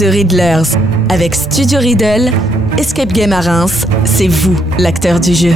The Riddlers. Avec Studio Riddle, Escape Game à Reims, c'est vous l'acteur du jeu.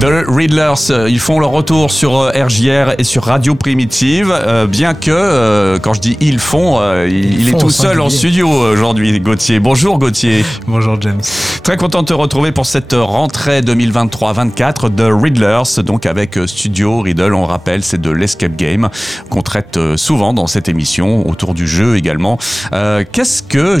The Riddlers, euh, ils font leur retour sur euh, RJR et sur Radio Primitive, euh, bien que, quand je dis ils font, il, est tout seul en studio aujourd'hui, Gauthier. Bonjour Gauthier. Bonjour James. Très content de te retrouver pour cette rentrée 2023-24 de Riddlers, donc avec Studio Riddle, on rappelle, c'est de l'escape game qu'on traite souvent dans cette émission, autour du jeu également. Qu'est-ce que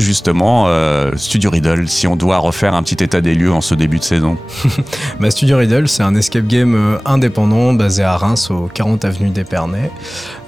justement Studio Riddle, si on doit refaire un petit état des lieux en ce début de saison? Bah, Studio Riddle, c'est un escape game euh, indépendant basé à Reims, au 40 avenue d'Épernay.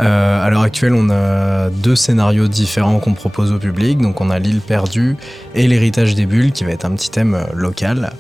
Euh, à l'heure actuelle, on a deux scénarios différents qu'on propose au public. Donc, on a l'île perdue et l'héritage des bulles, qui va être un petit thème euh, local.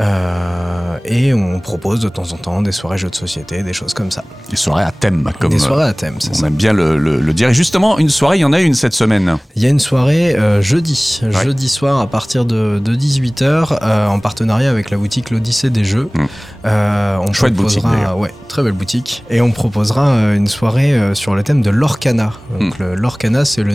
Euh, et on propose de temps en temps des soirées jeux de société, des choses comme ça. Des soirées à thème, comme des soirées à thème. On aime bien le, dire. Et justement, une soirée, il y en a une cette semaine. Il y a une soirée euh, jeudi, jeudi soir à partir de, 18h, euh, en partenariat avec la boutique L'Odyssée des Jeux. Mmh. on Chouette boutique. Ouais, très belle boutique. Et on proposera une soirée sur le thème de l'Orcana. Donc mmh. l'Orcana, c'est le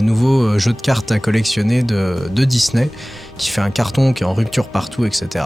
nouveau jeu de cartes à collectionner de, de Disney qui fait un carton qui est en rupture partout, etc.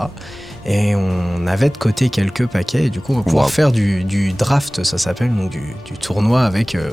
Et on avait de côté quelques paquets, et du coup, on va pouvoir faire du, draft, ça s'appelle, donc du, tournoi avec euh,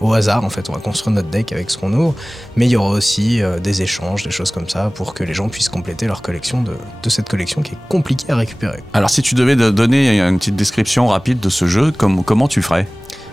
au hasard. En fait, on va construire notre deck avec ce qu'on ouvre, mais il y aura aussi euh, des échanges, des choses comme ça, pour que les gens puissent compléter leur collection de, cette collection qui est compliquée à récupérer. Alors, si tu devais donner une petite description rapide de ce jeu, comment tu ferais?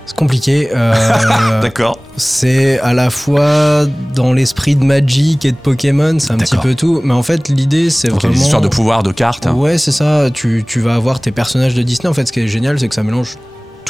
C'est compliqué. Euh, D'accord. C'est à la fois dans l'esprit de Magic et de Pokémon, c'est un petit peu tout. Mais en fait, l'idée, c'est vraiment. Une histoire de pouvoir de cartes. Hein. Ouais, c'est ça. Tu, tu vas avoir tes personnages de Disney. En fait, ce qui est génial, c'est que ça mélange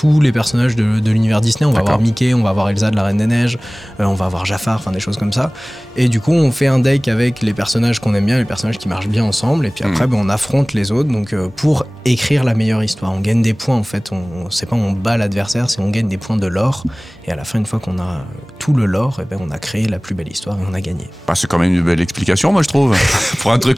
tous les personnages de, l'univers Disney. On va avoir Mickey, on va avoir Elsa de la Reine des Neiges, euh, on va avoir Jafar, enfin des choses comme ça. Et du coup, on fait un deck avec les personnages qu'on aime bien, les personnages qui marchent bien ensemble. Et puis après, mm. ben, on affronte les autres. Donc euh, pour écrire la meilleure histoire, on gagne des points en fait. On, c'est pas on bat l'adversaire, c'est on gagne des points de lore. Et à la fin, une fois qu'on a tout le lore, et eh ben, on a créé la plus belle histoire et on a gagné. Bah, c'est quand même une belle explication, moi je trouve, pour un truc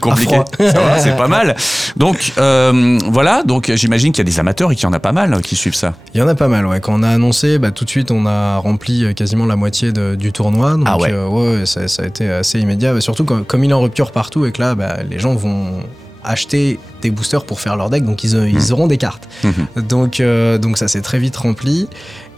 compliqué. c'est pas mal. Donc euh, voilà, donc j'imagine qu'il y a des amateurs et qu'il y en a pas mal qui suivent ça. Il y en a pas mal, ouais. Quand on a annoncé, bah, tout de suite, on a rempli euh, quasiment la moitié du tournoi. Donc, ah ouais. Euh, ça, a été assez immédiat. surtout comme il est en rupture partout et que là, bah, les gens vont acheter des boosters pour faire leur deck, donc ils, ils mmh. auront des cartes. Mmh. Donc, donc ça s'est très vite rempli.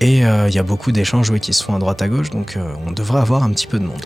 Et il y a beaucoup d'échanges qui se font à droite à gauche, donc on devrait avoir un petit peu de monde.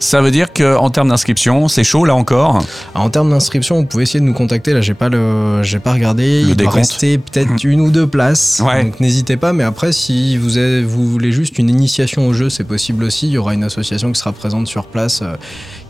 Ça veut dire qu'en termes d'inscription, c'est chaud là encore? En termes d'inscription, vous pouvez essayer de nous contacter. Là, j'ai pas le, j'ai pas regardé. Il doit rester peut-être mmh. une ou deux places. Donc n'hésitez pas. Mais après, si vous, vous voulez juste une initiation au jeu, c'est possible aussi. Il y aura une association qui sera présente sur place euh,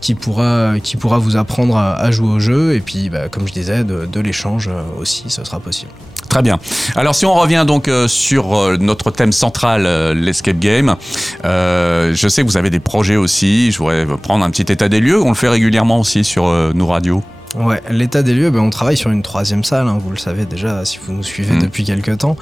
qui pourra, qui pourra vous apprendre à, jouer au jeu. Et puis, bah, comme je disais, de, de l'échange euh, aussi, ce sera possible. Très bien. Alors si on revient donc euh, sur euh, notre thème central, euh, l'escape game, je sais que vous avez des projets aussi, je voudrais prendre un petit état des lieux, on le fait régulièrement aussi sur nos radios. Ouais, l'état des lieux, ben, on travaille sur une troisième salle, hein, vous le savez déjà si vous nous suivez mmh. depuis quelques temps.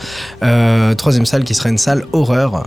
troisième salle qui serait une salle horreur.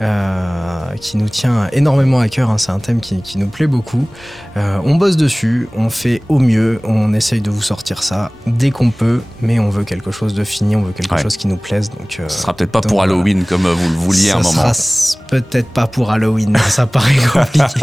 Euh, qui nous tient énormément à cœur. Hein. C'est un thème qui, qui, nous plaît beaucoup. Euh, on bosse dessus, on fait au mieux, on essaye de vous sortir ça dès qu'on peut, mais on veut quelque chose de fini, on veut quelque chose qui nous plaise. Donc, euh, ça sera peut-être pas pour Halloween comme vous le vouliez à un moment. sera peut-être pas pour Halloween, ça paraît compliqué.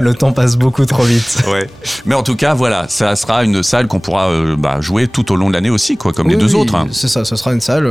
le temps passe beaucoup trop vite. Ouais. Mais en tout cas, voilà, ça sera une salle qu'on pourra bah, jouer tout au long de l'année aussi, quoi, comme les deux autres. Hein. C'est ça, ce sera une salle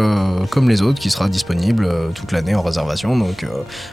comme les autres qui sera disponible toute l'année en réservation. Donc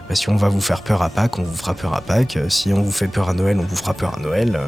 bah, si on va vous faire peur à Pâques, on vous fera peur à Pâques. Si on vous fait peur à Noël, on vous fera peur à Noël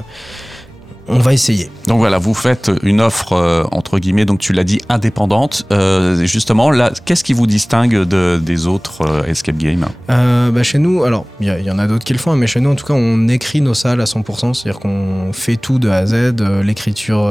on va essayer. Donc voilà, vous faites une offre euh, entre guillemets, donc tu l'as dit indépendante. Euh, justement, là, qu'est-ce qui vous distingue de, des autres euh, escape games? Bah Chez nous, alors il y, en a d'autres qui le font, hein, mais chez nous en tout cas, on écrit nos salles à 100%, c'est-à-dire qu'on fait tout de A à Z, l'écriture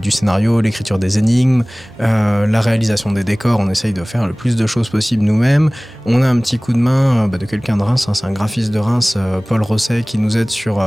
du scénario, l'écriture des énigmes, la réalisation des décors. On essaye de faire le plus de choses possible nous-mêmes. On a un petit coup de main bah, de quelqu'un de Reims, hein, c'est un graphiste de Reims, Paul Rosset, qui nous aide sur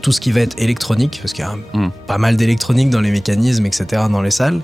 tout ce qui va être électronique, parce qu'il y a hmm. pas mal d'électronique dans les mécanismes, etc., dans les salles.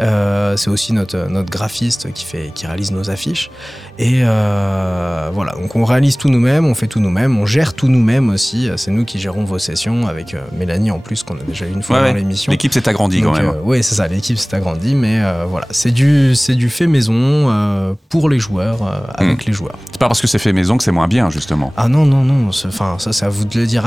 Euh, c'est aussi notre, notre graphiste qui, fait, qui réalise nos affiches. Et euh, voilà, donc on réalise tout nous-mêmes, on fait tout nous-mêmes, on gère tout nous-mêmes aussi. C'est nous qui gérons vos sessions avec euh, Mélanie en plus, qu'on a déjà eu une fois dans l'émission. L'équipe s'est agrandie quand même. oui, c'est ça, l'équipe s'est agrandie, mais voilà, c'est du, du fait maison pour les joueurs, avec hmm. les joueurs. C'est pas parce que c'est fait maison que c'est moins bien, justement. Ah non, non, non, enfin, ça c'est à vous de le dire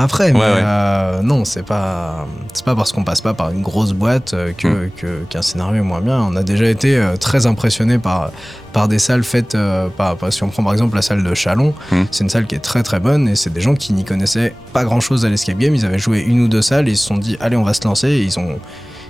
après, mais euh, non, c'est pas, c'est pas parce qu'on passe pas par une grosse boîte euh, que, Mm. que- qu'un scénario est moins bien. On a déjà été euh, très impressionné par, par des salles faites, par, par- si on prend par exemple la salle de Chalon, Mm. c'est une salle qui est très très bonne et c'est des gens qui n'y connaissaient pas grand chose à l'escape game. Ils avaient joué une ou deux salles et ils se sont dit, allez, on va se lancer. Et ils ont,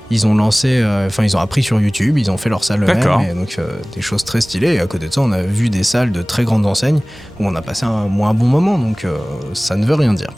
ils ont lancé, euh, enfin, ils ont appris sur YouTube, ils ont fait leur salle eux-mêmes. Et donc, euh, des choses très stylées. Et à côté de ça, on a vu des salles de très grandes enseignes où on a passé un moins bon moment. Donc, euh, ça ne veut rien dire.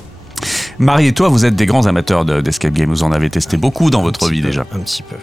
Marie et toi, vous êtes des grands amateurs de- d'escape game. Vous en avez testé beaucoup dans Un votre vie peu, déjà. Un petit peu.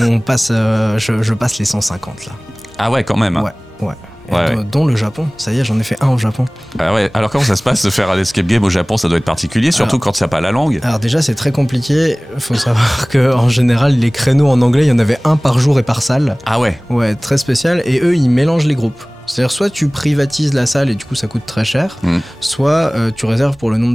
on, on passe, euh, je, je passe les 150 là. Ah ouais, quand même. hein. Ouais, ouais. Et Ouais, dont, le Japon. Ça y est, j'en ai fait un au Japon. Ah ouais. Alors comment ça se passe de faire un escape game au Japon? Ça doit être particulier, surtout Alors- quand tu n'as pas la langue. Alors déjà, c'est très compliqué. Il faut savoir que en général, les créneaux en anglais, il y en avait un par jour et par salle. Ah ouais. Ouais, très spécial. Et eux, ils mélangent les groupes. C'est-à-dire, soit tu privatises la salle et du coup ça coûte très cher, Mm. soit euh, tu réserves pour le nombre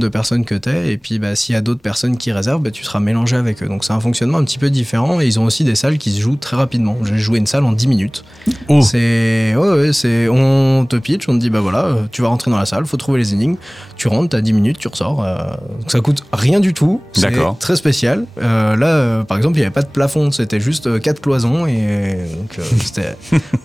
de personnes que t'es, et puis bah, s'il y a d'autres personnes qui réservent, bah, tu seras mélangé avec eux. Donc c'est un fonctionnement un petit peu différent, et ils ont aussi des salles qui se jouent très rapidement. J'ai joué une salle en 10 minutes. Oh. C'est. Ouais, ouais, c'est. On te pitch, on te dit, bah voilà, euh, tu vas rentrer dans la salle, faut trouver les énigmes, tu rentres, t'as 10 minutes, tu ressors. euh, donc ça coûte rien du tout. C'est D'accord. Très spécial. Euh, là, euh, par exemple, il n'y avait pas de plafond, c'était juste quatre cloisons, et donc euh, c'était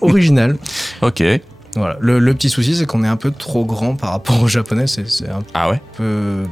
original. Ok. Voilà. Le, le petit souci, c'est qu'on est un peu trop grand par rapport aux japonais, c'est un Ah ouais. peu.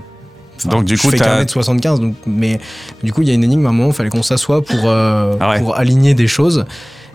Enfin, Donc, du coup, fais t'as- 1m75, donc, mais du coup, il y a une énigme à un moment, il fallait qu'on s'assoie pour, euh, Ah ouais. pour aligner des choses.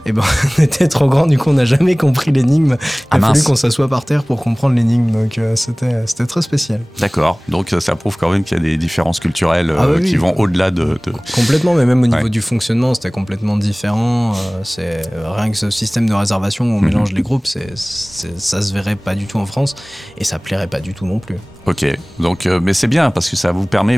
Et ben, on était trop grand, du coup, on n'a jamais compris l'énigme. Il Ah a fallu qu'on s'assoie par terre pour comprendre l'énigme, donc euh, c'était c'était très spécial. D'accord. Donc euh, ça prouve quand même qu'il y a des différences culturelles euh, Ah oui, oui. qui vont au-delà de, de- Complètement, mais même au niveau Ouais. du fonctionnement, c'était complètement différent. Euh, c'est euh, rien que ce système de réservation où on Mhm. mélange les groupes, c'est- ça se verrait pas du tout en France et ça plairait pas du tout non plus. Ok. Donc, euh, mais c'est bien parce que ça vous permet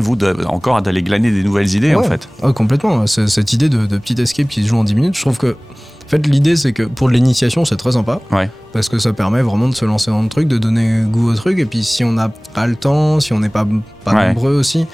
vous de- encore d'aller glaner des nouvelles idées en fait. Ouais, complètement. Cette idée de, de petit escape qui se joue en 10 minutes, je trouve que. En fait, l'idée, c'est que pour l'initiation, c'est très sympa. Ouais. Parce que ça permet vraiment de se lancer dans le truc, de donner goût au truc. Et puis, si on n'a pas le temps, si on n'est pas, pas Ouais. nombreux aussi.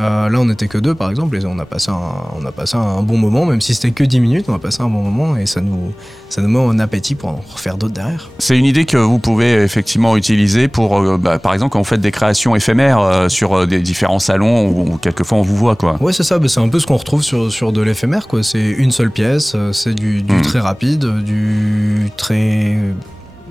Euh, là, on n'était que deux, par exemple, et on a passé un, on a passé un bon moment, même si c'était que 10 minutes, on a passé un bon moment, et ça nous, ça nous met en appétit pour en refaire d'autres derrière. C'est une idée que vous pouvez effectivement utiliser pour, euh, bah, par exemple, quand vous faites des créations éphémères euh, sur des différents salons où, où quelquefois on vous voit quoi. Ouais, c'est ça, bah, c'est un peu ce qu'on retrouve sur, sur de l'éphémère, quoi. C'est une seule pièce, c'est du, du Mm. très rapide, du très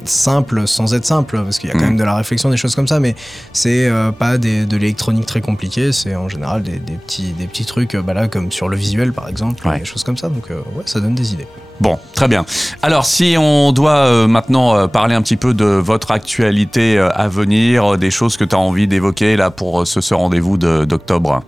simple sans être simple, parce qu'il y a quand Mm. même de la réflexion, des choses comme ça, mais c'est euh, pas des, de l'électronique très compliquée, c'est en général des, des petits, des petits trucs, euh, bah là, comme sur le visuel par exemple, Ouais. des choses comme ça, donc euh, ouais, ça donne des idées. Bon, très bien. Alors, si on doit euh, maintenant euh, parler un petit peu de votre actualité euh, à venir, des choses que tu as envie d'évoquer là pour ce, ce rendez-vous de- d'octobre?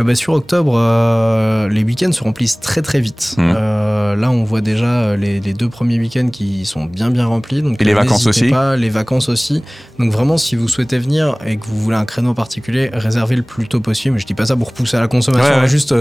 Euh, bah, sur octobre, euh, les week-ends se remplissent très très vite. Mhm. Euh, là, on voit déjà euh, les, les deux premiers week-ends qui sont bien bien remplis. Donc, Et les vacances aussi pas, Les vacances aussi. Donc vraiment, si vous souhaitez venir et que vous voulez un créneau particulier, réservez le plus tôt possible. Je dis pas ça pour pousser à la consommation. Ouais, ouais. hein, Juste,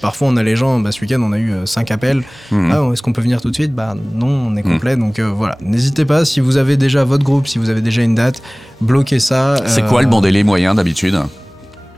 parfois on a les gens. Bah, ce week-end, on a eu 5 appels. Mhm. Ah, est-ce qu'on peut venir tout de suite? Bah non, on est Mhm. complet. Donc voilà, n'hésitez pas. Si vous avez déjà votre groupe, si vous avez déjà une date, bloquez ça. C'est quoi le bon délai moyen d'habitude?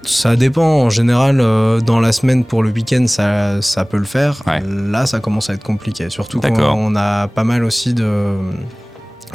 Ça dépend. En général, euh, dans la semaine pour le week-end, ça, ça peut le faire. Ouais. Là, ça commence à être compliqué. Surtout quand on a pas mal aussi de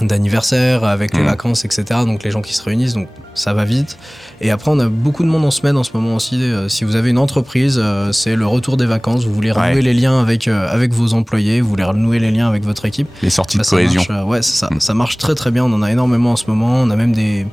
d'anniversaires avec les Mhm. vacances, etc. Donc les gens qui se réunissent, donc ça va vite. Et après, on a beaucoup de monde en semaine en ce moment aussi. Euh, si vous avez une entreprise, euh, c'est le retour des vacances. Vous voulez renouer Ouais. les liens avec euh, avec vos employés, vous voulez renouer les liens avec votre équipe. Les sorties Bah, de ça cohésion. marche, ouais, ça. Mm. Ça marche très très bien. On en a énormément en ce moment. On a même des,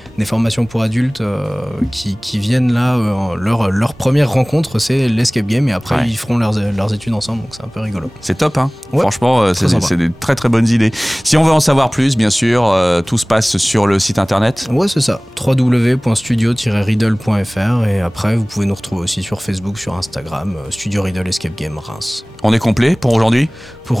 des formations pour adultes euh, qui, qui viennent là. euh, leur, leur première rencontre, c'est l'escape game. Et après, Ouais. ils feront leurs, leurs études ensemble. Donc c'est un peu rigolo. C'est top, hein Ouais. Franchement, euh, c'est des très très bonnes idées. Si on veut en savoir plus, bien sûr, tout se passe sur le site internet. Ouais, c'est ça. www.studio-riddle.fr. Et après, vous pouvez nous retrouver aussi sur Facebook, sur Instagram, Studio Riddle Escape Game Reims. On est complet pour aujourd'hui? Pour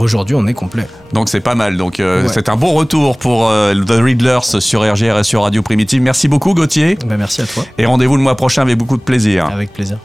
aujourd'hui, on est complet. Donc c'est pas mal. Donc euh, Ouais. c'est un bon retour pour euh, The Riddlers sur RGR et sur Radio Primitive. Merci beaucoup Gauthier Bah, merci à toi. et rendez-vous le mois prochain avec beaucoup de plaisir. Avec plaisir.